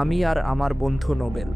আমি আর আমার বন্ধু নোবেল।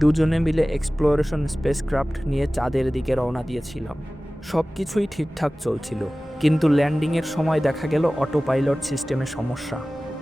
দুজনে মিলে এক্সপ্লোরেশন স্পেসক্রাফট নিয়ে চাঁদের দিকে রওনা দিয়েছিলাম। সব কিছুই ঠিকঠাক চলছিল, কিন্তু ল্যান্ডিংয়ের সময় দেখা গেল অটো পাইলট সিস্টেমে সমস্যা।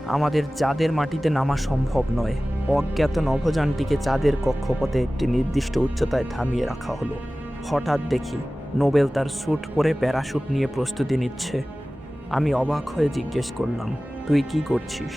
আমাদের চাঁদের মাটিতে নামা সম্ভব নয়। অজ্ঞাত নভোযানটিকে চাঁদের কক্ষপথে একটি নির্দিষ্ট উচ্চতায় থামিয়ে রাখা হলো। হঠাৎ দেখি নোবেল তার স্যুট পরে প্যারাশুট নিয়ে প্রস্তুতি নিচ্ছে। আমি অবাক হয়ে জিজ্ঞেস করলাম, তুই কি করছিস?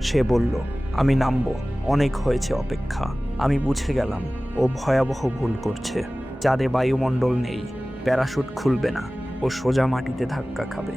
সে বলল আমি নামবো। অনেক হয়েছে অপেক্ষা। আমি বুঝে গেলাম, ও ভয়াবহ ভুল করছে। চাঁদে বায়ুমণ্ডল নেই, প্যারাশুট খুলবে না, ও সোজা মাটিতে ধাক্কা খাবে।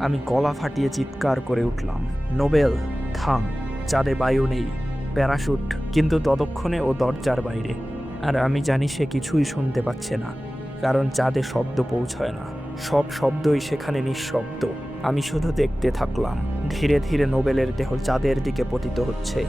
আমি গলা ফাটিয়ে চিৎকার করে উঠলাম, নোবেল, থাম, চাঁদে বায়ু নেই, প্যারাশুট। কিন্তু ততক্ষণে ও দরজার বাইরে। আর আমি জানি সে কিছুই শুনতে পাচ্ছে না, কারণ চাঁদে শব্দ পৌঁছয় না। সব শব্দই সেখানে নিঃশব্দ। আমি শুধু দেখতে থাকলাম। ধীরে ধীরে নোবেলের দেহ চাঁদের দিকে পতিত হচ্ছে।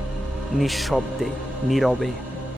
নিঃশব্দে নীরবে।